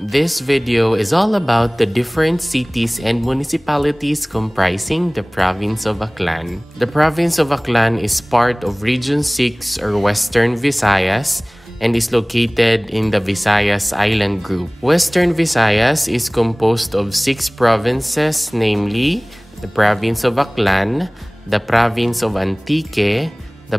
This video is all about the different cities and municipalities comprising the province of Aklan. The province of Aklan is part of Region 6 or Western Visayas and is located in the Visayas Island Group. Western Visayas is composed of six provinces, namely the province of Aklan, the province of Antique, the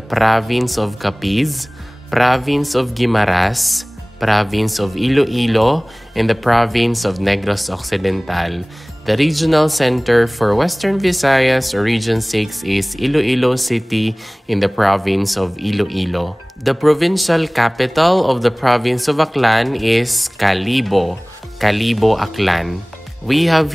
province of Capiz, province of Guimaras, province of Iloilo, and the province of Negros Occidental. The regional center for Western Visayas or Region 6 is Iloilo City in the province of Iloilo. The provincial capital of the province of Aklan is Kalibo, Kalibo Aklan. We have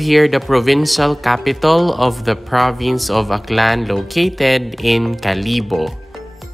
here the provincial capital of the province of Aklan located in Kalibo.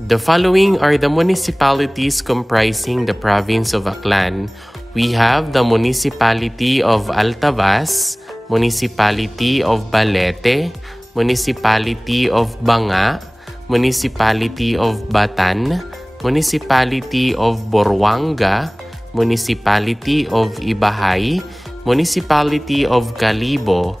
The following are the municipalities comprising the province of Aklan. We have the municipality of Altavas, municipality of Balete, municipality of Banga, municipality of Batan, municipality of Buruanga, municipality of Ibajay, municipality of Kalibo,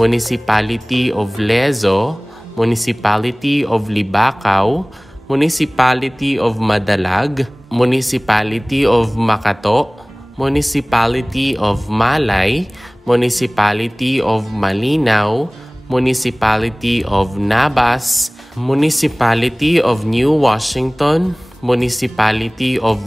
municipality of Lezo, municipality of Libacao, Municipality of Madalag, Municipality of Makato, Municipality of Malay, Municipality of Malinao, Municipality of Nabas, Municipality of New Washington, Municipality of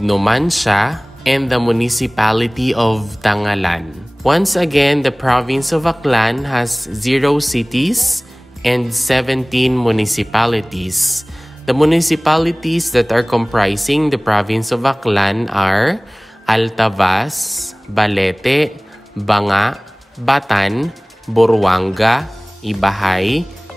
Numancia, and the Municipality of Tangalan. Once again, the province of Aklan has zero cities and 17 municipalities. The municipalities that are comprising the province of Aklan are Altavas, Balete, Banga, Batan, Burwanga, Ibahay,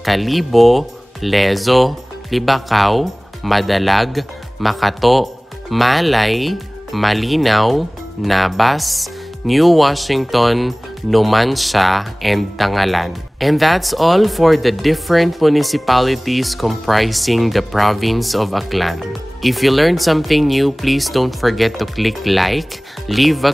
Kalibo, Lezo, Libacao, Madalag, Makato, Malay, Malinaw, Nabas, New Washington, Numancia, and Tangalan. And that's all for the different municipalities comprising the province of Aklan. If you learned something new, please don't forget to click like, leave a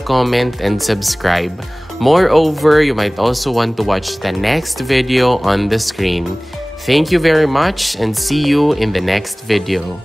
comment, and subscribe. Moreover, you might also want to watch the next video on the screen. Thank you very much and see you in the next video.